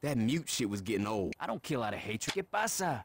That mute shit was getting old. I don't kill out of hatred. ¿Qué pasa?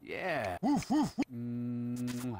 Yeah. Woof, woof, woof. Mm.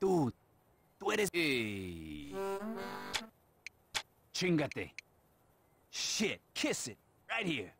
Tú, tú eres... Ey. Chingate. Shit, kiss it. Right here.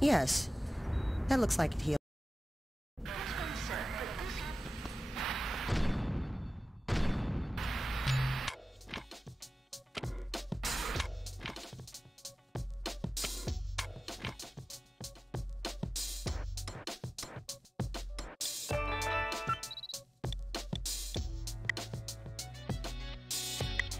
Yes. That looks like it healed.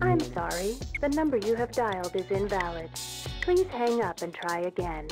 I'm sorry. The number you have dialed is invalid. Please hang up and try again.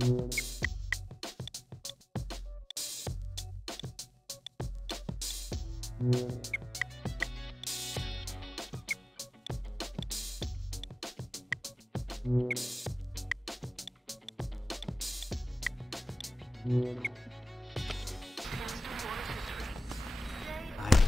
Mm-hmm. I've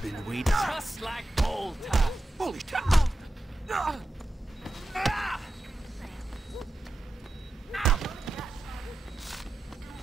been waiting just like old. Holy cow!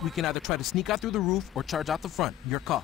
We can either try to sneak out through the roof or charge out the front. Your call.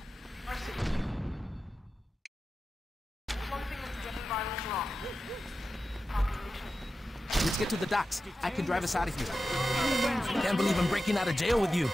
To the docks. I can drive us out of here. Can't believe I'm breaking out of jail with you.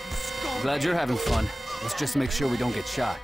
Glad you're having fun. Let's just make sure we don't get shot.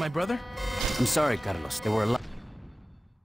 My brother? I'm sorry, Carlos. There were a lot,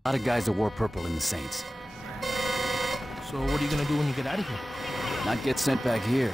a lot of guys that wore purple in the Saints. So, what are you gonna do when you get out of here? Not get sent back here.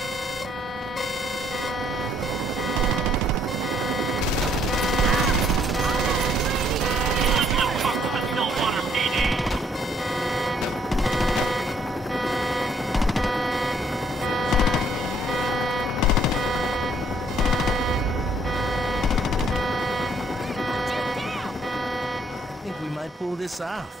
Pull this off.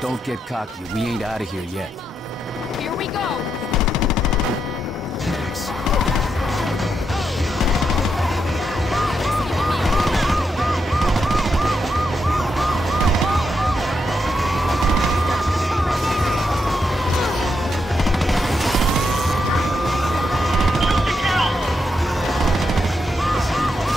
Don't get cocky. We ain't out of here yet. Here we go!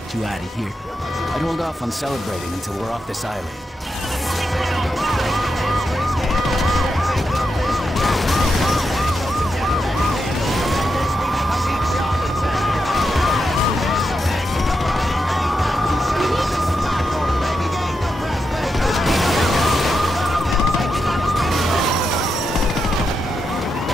Get you out of here. I'd hold off on celebrating until we're off this island.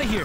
Out of here!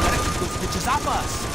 Gotta keep those bitches off us!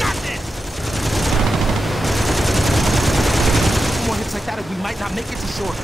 Got this! Two more hits like that and we might not make it to shore.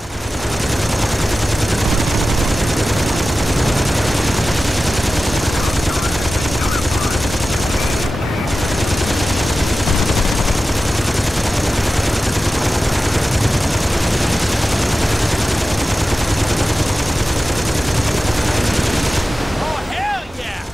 Oh, hell yeah!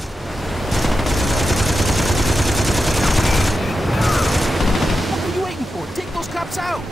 What are you waiting for? Take those cops out!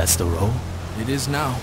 That's the role? It is now.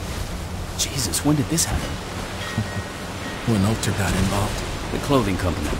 Jesus, when did this happen? When Ultor got involved. The clothing company.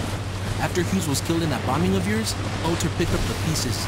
After Hughes was killed in that bombing of yours, Ultor picked up the pieces.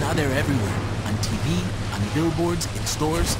Now they're everywhere. On TV, on billboards, in stores.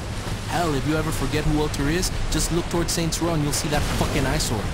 Hell, if you ever forget who Ultor is, just look towards Saints Row and you'll see that fucking eyesore.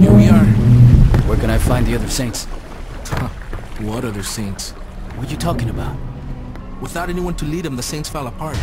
Here we are. Where can I find the other saints? Huh. What other Saints? What are you talking about? Without anyone to lead them, the Saints fell apart.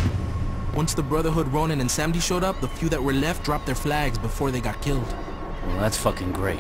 Once the Brotherhood, Ronin, and Samedi showed up, the few that were left dropped their flags before they got killed. Well, that's fucking great.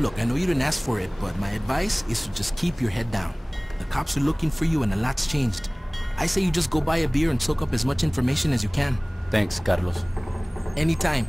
Look, I know you didn't ask for it, but my advice is to just keep your head down. The cops are looking for you and a lot's changed. I say you just go buy a beer and soak up as much information as you can. Thanks, Carlos. Anytime.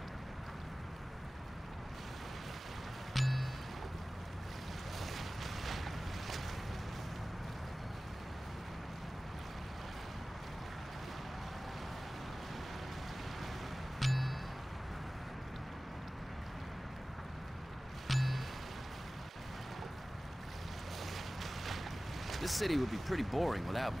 This city would be pretty boring without me.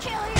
kill you!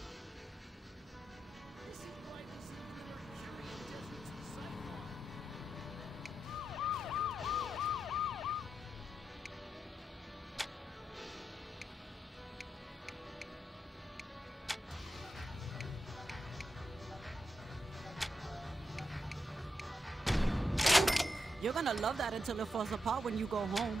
You're gonna love that until it falls apart when you go home.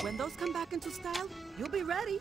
When those come back into style, you'll be ready.